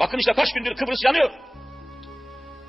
Bakın işte kaç gündür Kıbrıs yanıyor.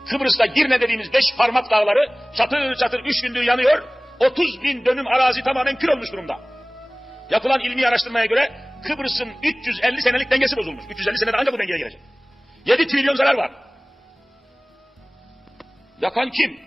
Kıbrıs'ta Girne dediğimiz beş parmak dağları çatır çatır üç gündür yanıyor. 30 bin dönüm arazi tamamen kül olmuş durumda. Yapılan ilmi araştırmaya göre Kıbrıs'ın 350 senelik dengesi bozulmuş. 350 senede ancak bu dengeye gelecek. 7 trilyon zarar var. Yakan kim?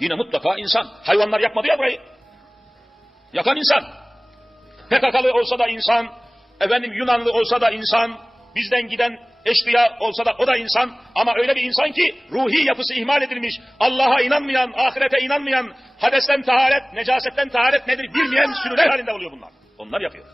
Yine mutlaka insan. Hayvanlar yakmadı ya burayı. Yakan insan. PKK'lı olsa da insan, efendim Yunanlı olsa da insan, bizden giden eşkıya olsa da o da insan ama öyle bir insan ki ruhi yapısı ihmal edilmiş, Allah'a inanmayan, ahirete inanmayan, hadesten taharet, necasetten taharet nedir bilmeyen sürüler halinde oluyor bunlar. Onlar yapıyor.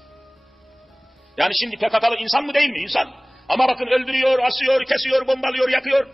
Yani şimdi PKK'lı insan mı değil mi? İnsan. Ama bakın öldürüyor, asıyor, kesiyor, bombalıyor, yakıyor.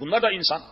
Bunlar da insan.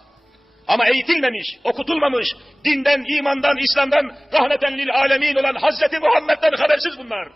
Ama eğitilmemiş, okutulmamış, dinden, imandan, İslam'dan, rahmeten lil alemin olan Hazreti Muhammed'den habersiz bunlar.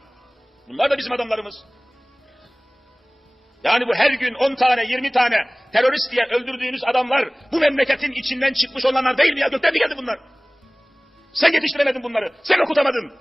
Bunlar da bizim adamlarımız. Yani bu her gün 10 tane, 20 tane terörist diye öldürdüğünüz adamlar bu memleketin içinden çıkmış olanlar değil mi ya? Gökten mi geldi bunlar? Sen yetiştiremedin bunları, sen okutamadın.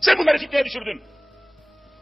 Sen bunları fitneye düşürdün.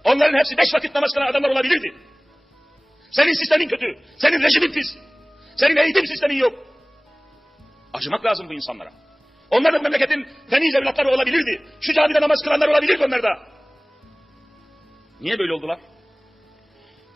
Onların hepsi beş vakit namaz kılan adamlar olabilirdi. Senin sistemin kötü, senin rejimin pis, senin eğitim sistemin yok. Acımak lazım bu insanlara. Onlar da bu memleketin temiz evlatları olabilirdi. Şu camide namaz kılanlar olabilirdi onlar da. Niye böyle oldular?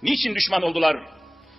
Niçin düşman oldular?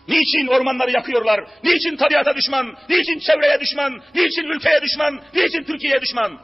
Niçin ormanları yakıyorlar? Niçin tabiata düşman? Niçin çevreye düşman? Niçin ülkeye düşman? Niçin Türkiye'ye düşman?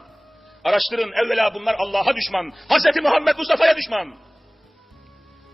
Araştırın evvela bunlar Allah'a düşman. Hazreti Muhammed Mustafa'ya düşman.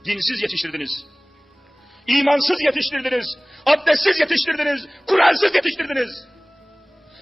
Dinsiz yetiştirdiniz. İmansız yetiştirdiniz. Abdestsiz yetiştirdiniz. Kur'ansız yetiştirdiniz.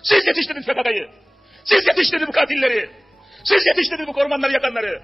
Siz yetiştirdiniz PKK'yı. Siz yetiştirdiniz bu katilleri. Siz yetiştirdiniz bu ormanları yakanları.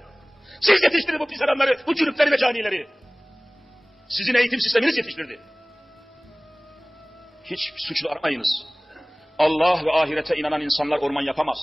Siz yetiştirdiniz bu pis adamları, bu çürükleri ve canileri. Sizin eğitim sisteminiz yetiştirdi. Hiç suçlu aramayınız. Allah ve ahirete inanan insanlar orman yapamaz.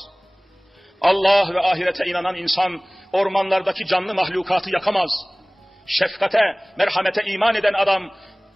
Allah ve ahirete inanan insan ormanlardaki canlı mahlukatı yakamaz. Şefkate, merhamete iman eden adam,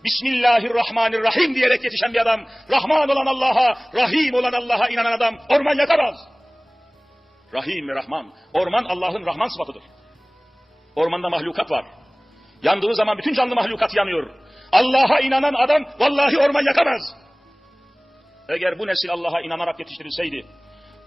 Bismillahirrahmanirrahim diyerek yetişen bir adam, Rahman olan Allah'a, Rahim olan Allah'a inanan adam orman yakamaz. Rahim ve Rahman. Orman Allah'ın Rahman sıfatıdır. Ormanda mahlukat var. Yandığı zaman bütün canlı mahlukat yanıyor. Allah'a inanan adam vallahi orman yakamaz. Eğer bu nesil Allah'a inanarak yetiştirilseydi,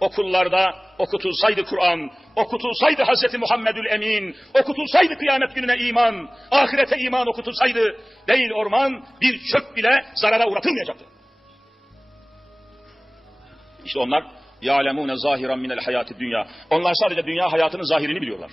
okullarda okutulsaydı Kur'an, okutulsaydı Hz. Muhammedül Emin, okutulsaydı kıyamet gününe iman, ahirete iman okutulsaydı, değil orman bir çöp bile zarara uğratılmayacaktı. İşte onlar يَعْلَمُونَ زَاهِرًا مِنَ الْحَيَاتِ dünya. Onlar sadece dünya hayatının zahirini biliyorlar.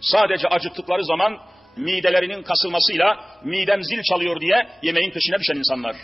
Sadece acıktıkları zaman midelerinin kasılmasıyla midem zil çalıyor diye yemeğin peşine düşen insanlar.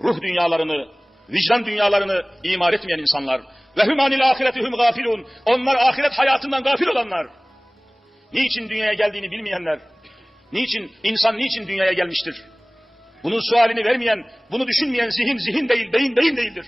Ruh dünyalarını, vicdan dünyalarını imar etmeyen insanlar. Ve hümanil ahireti hüm gafilun. Onlar ahiret hayatından gafil olanlar. Niçin dünyaya geldiğini bilmeyenler. Niçin, insan niçin dünyaya gelmiştir? Bunun sualini vermeyen, bunu düşünmeyen zihin zihin değil, beyin beyin değildir.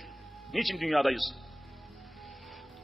Niçin dünyadayız?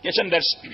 Geçen ders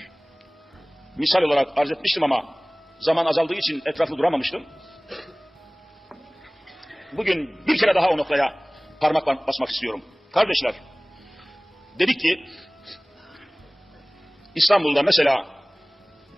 misal olarak arz etmiştim ama zaman azaldığı için etraflı duramamıştım. Bugün bir kere daha o noktaya parmak basmak istiyorum. Kardeşler, dedik ki İstanbul'da mesela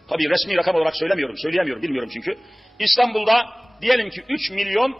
tabii resmi rakam olarak söylemiyorum, söyleyemiyorum, bilmiyorum çünkü. İstanbul'da diyelim ki 3 milyon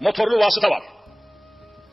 motorlu vasıta var.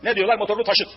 Ne diyorlar? Motorlu taşıt.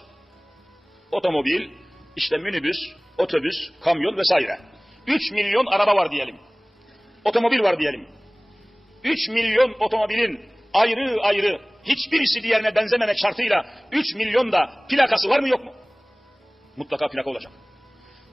Otomobil, işte minibüs, otobüs, kamyon vesaire. 3 milyon araba var diyelim. Otomobil var diyelim. 3 milyon otomobilin ayrı ayrı hiçbirisi diğerine benzememek şartıyla 3 milyon da plakası var mı yok mu? Mutlaka plaka olacak.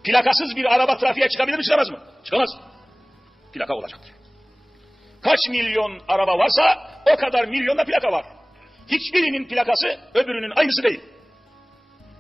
Plakasız bir araba trafiğe çıkabilir mi çıkamaz mı? Çıkamaz. Plaka olacaktır. Kaç milyon araba varsa o kadar milyonda plaka var. Hiçbirinin plakası öbürünün aynısı değil.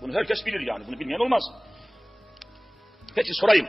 Bunu herkes bilir yani. Bunu bilmeyen olmaz. Peki sorayım.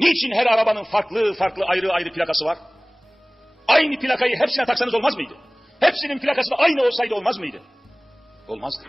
Niçin her arabanın farklı farklı ayrı ayrı plakası var? Aynı plakayı hepsine taksanız olmaz mıydı? Hepsinin plakası da aynı olsaydı olmaz mıydı? Olmazdı.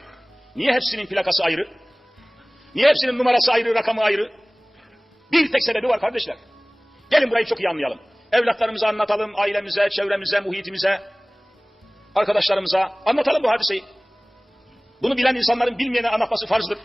Niye hepsinin plakası ayrı? Niye hepsinin numarası ayrı, rakamı ayrı? Bir tek sebebi var kardeşler. Gelin burayı çok iyi anlayalım. Evlatlarımıza anlatalım, ailemize, çevremize, muhitimize, arkadaşlarımıza anlatalım bu hadiseyi. Bunu bilen insanların bilmeyene anlatması farzdır.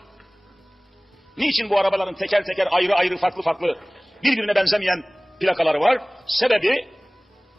Niçin bu arabaların teker teker ayrı ayrı farklı farklı birbirine benzemeyen plakaları var? Sebebi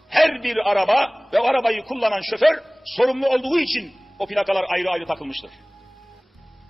her bir araba ve arabayı kullanan şoför sorumlu olduğu için o plakalar ayrı ayrı takılmıştır.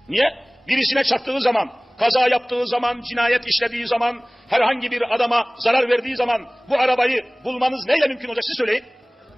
Niye? Birisine çarptığı zaman, kaza yaptığı zaman, cinayet işlediği zaman, herhangi bir adama zarar verdiği zaman bu arabayı bulmanız neyle mümkün olacak siz söyleyin.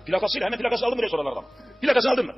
Plakasıyla hemen plakasını aldın mı diye sorarlar. Plakasını aldın mı?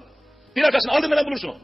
Plakasını aldın mı hemen bulursun onu.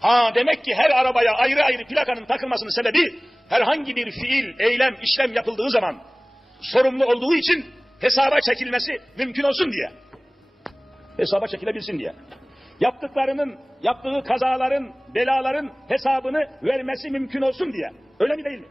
Ha demek ki her arabaya ayrı ayrı plakanın takılmasının sebebi herhangi bir fiil, eylem, işlem yapıldığı zaman sorumlu olduğu için hesaba çekilmesi mümkün olsun diye. Hesaba çekilebilsin diye. Yaptıklarının, yaptığı kazaların, belaların hesabını vermesi mümkün olsun diye. Öyle mi değil mi?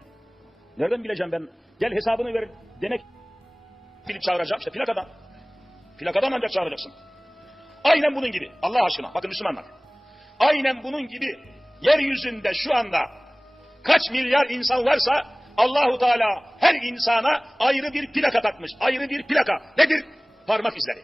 Nereden bileceğim ben? Gel hesabını ver demek bilip çağıracağım. İşte plakadan. Plakadan ancak çağıracaksın. Aynen bunun gibi. Allah aşkına. Bakın Müslümanlar. Aynen bunun gibi yeryüzünde şu anda kaç milyar insan varsa Allahu Teala her insana ayrı bir plaka takmış. Ayrı bir plaka. Nedir? Parmak izleri.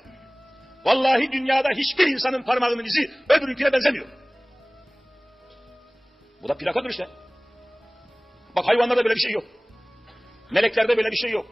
Vallahi dünyada hiçbir insanın parmağının izi öbürünküne benzemiyor. Bu da plakadır işte. Bak hayvanlarda böyle bir şey yok. Meleklerde böyle bir şey yok.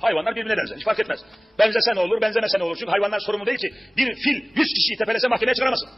Hayvanlar birbirine benzer. Hiç fark etmez. Benzese ne olur, benzemese ne olur. Çünkü hayvanlar sorumlu değil ki. Bir fil yüz kişiyi tepelese mahkemeye çıkaramazsın.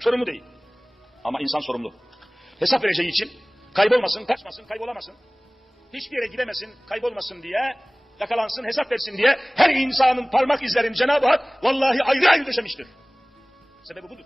Sorumlu değil. Ama insan sorumlu. Hesap vereceği için kaybolmasın, kaçmasın, kaybolamasın. Hiçbir yere gidemesin, kaybolmasın diye, yakalansın, hesap versin diye her insanın parmak izlerini Cenab-ı Hak vallahi ayrı ayrı döşemiştir. Sebebi budur.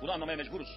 Bunu anlamaya mecburuz.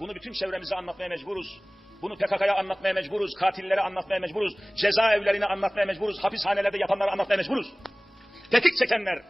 Bunu bütün çevremize anlatmaya mecburuz. Bunu PKK'ya anlatmaya mecburuz, katillere anlatmaya mecburuz, cezaevlerine anlatmaya mecburuz, hapishanelerde yapanlara anlatmaya mecburuz. Tetik çekenler,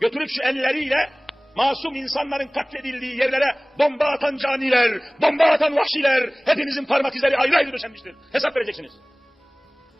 götürüp şu elleriyle masum insanların katledildiği yerlere bomba atan caniler, bomba atan vahşiler, hepinizin parmak izleri ayrı ayrı döşenmiştir. Hesap vereceksiniz.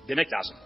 Demek lazım.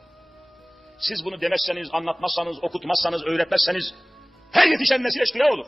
Siz bunu demezseniz, anlatmazsanız, okutmazsanız, öğretmezseniz her yetişen nesil eşkıya olur.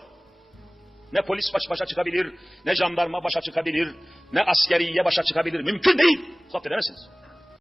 Ne polis baş başa çıkabilir, ne jandarma başa çıkabilir, ne askeriye başa çıkabilir. Mümkün değil. Zapt edemezsiniz.